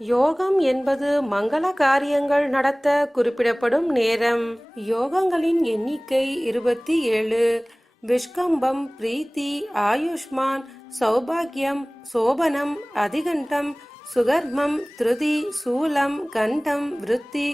யோகம் என்பது மங்கள காரியங்கள் நடத்த குறிப்பிடப்படும் நேரம். யோகங்களின் எண்ணிக்கை இருபத்தி ஏழு. விஷ்கம்பம் பிரீத்தி ஆயுஷ்மான் சௌபாகியம் சோபனம் அதிகண்டம் சுகர்மம் திருதி சூலம் கண்டம் விருத்தி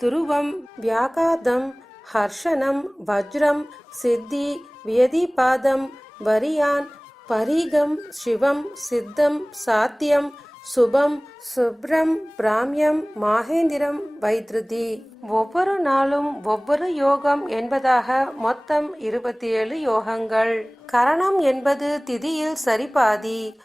துருவம் வியாகாதம் ஹர்ஷனம் வஜ்ரம் சித்தி வியதிபாதம் வரியான் பரீகம் சிவம் சித்தம் சாத்தியம் சுபம் சுப்ரம் பிராமியம் மாகேந்திரம் வைத்ருதி. ஒவ்வொரு நாளும் ஒவ்வொரு யோகம் என்பதாக மொத்தம் இருபத்தி ஏழு யோகங்கள். கரணம் என்பது திதியில் சரிபாதி.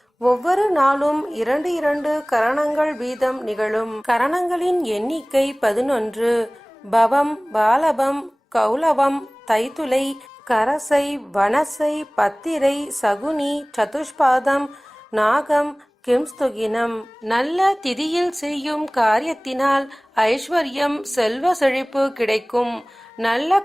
ஒவ்வொரு நாளும் இரண்டு இரண்டு கரணங்கள் வீதம் நிகழும். கரணங்களின் எண்ணிக்கை பதினொன்று. பவம் பாலபம் கௌலவம் தைத்துளை கரசை வனசை பத்திரை சகுனி சதுஷ்பாதம் நாகம் கிம்ஸ்துகினம் நல்ல திதியில் செய்யும் காரியத்தினால் ஐஸ்வர்யம் செல்வ செழிப்பு கிடைக்கும். நல்ல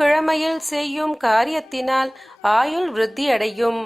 கிழமையில் செய்யும் காரியத்தினால் ஆயுள் விருத்தியடையும்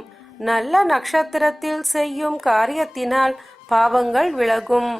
நல்ல நட்சத்திரத்தில் செய்யும் காரியத்தினால் பாவங்கள் விலகும்.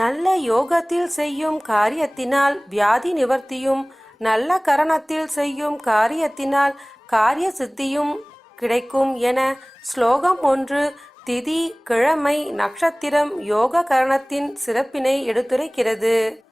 நல்ல யோகத்தில் செய்யும் காரியத்தினால் வியாதி நிவர்த்தியும். நல்ல கரணத்தில் செய்யும் காரியத்தினால் காரிய சித்தியும் கிடைக்கும் என ஸ்லோகம் ஒன்று திதி கிழமை நட்சத்திரம் யோக கரணத்தின் சிறப்பினை எடுத்துரைக்கிறது.